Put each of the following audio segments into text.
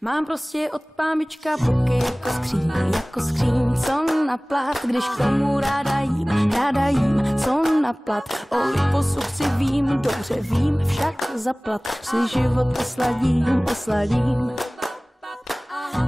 Mám prostě od pámička boky jako skříň, jako skříň, co na plat, když k tomu ráda jím, ráda jím, co na plat. O liposu chci vím, dobře vím, však zaplat, si život osladím, osladím.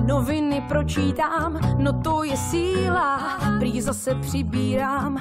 Noviny pročítám, no to je síla, prý zase přibírám,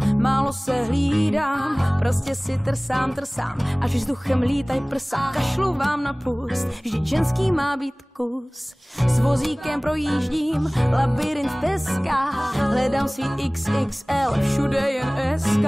málo se hlídám, prostě si trsám, trsám, až vzduchem lítaj prsa, kašlu vám na pust, vždyť ženský má být kus. S vozíkem projíždím, labirint Teska, hledám svý XXL, všude jen SK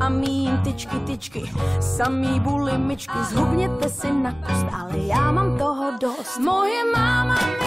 a mým tyčky, tyčky, samý bulimičky, zhubněte si na kost, ale já mám toho dost. Moje máma mi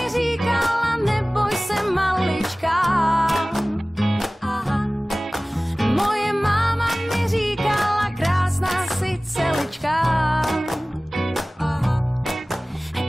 celička.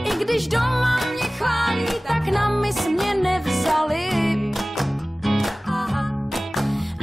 I když doma mě chválí, tak na mis mě nevzali.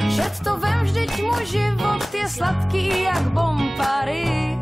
Že to vem, vždyť můj život je sladký jak bombary.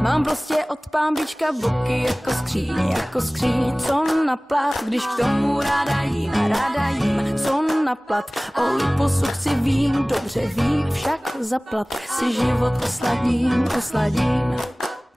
Mám prostě od pámbička boky jako skříň, jako skříň, co na plat, když k tomu ráda jím, ráda jím, co na plat. O liposu chci vím, dobře vím, však zaplat si život osladím, osladím.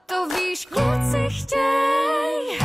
To víš, kluci chtěj,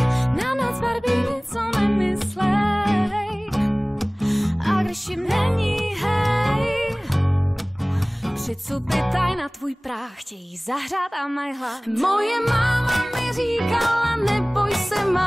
na noc barbíny, co nemyslej. A když jim není hej, Přicupy na tvůj práh chtějí zahřát a mají hlad. Moje máma mi říkala, neboj se malička.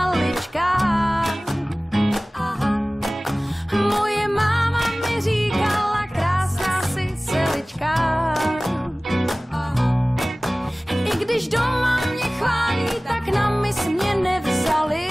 Když doma mě chválí, tak na mis mě nevzali.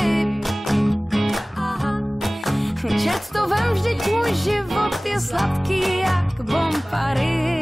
Čet to vem, vždyť můj život je sladký jak bombary.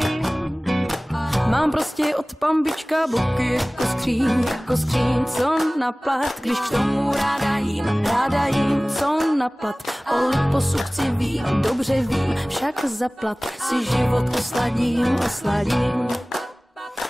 Mám prostě od pambička boky jako skříň, jako skříň, co na plat, když k tomu ráda jím, ráda jím, co na plat. O liposu chci vím, dobře vím, však zaplat si život osladím, osladím.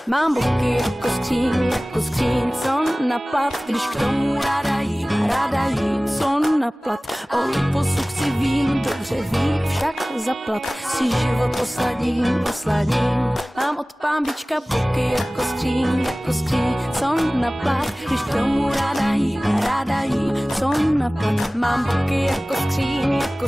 Mám boky jako skříň, jako skříň, co na plat, když k tomu ráda jím, ráda jím, co na plat. O liposu chci vím, dobře vím, však zaplat si život osladím, osladím. Mám od pámbička boky jako skříň, jako skříň, co na plat, když k tomu ráda jím, ráda jím, co na plat. Mám boky jako skříň, jako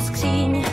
skříň,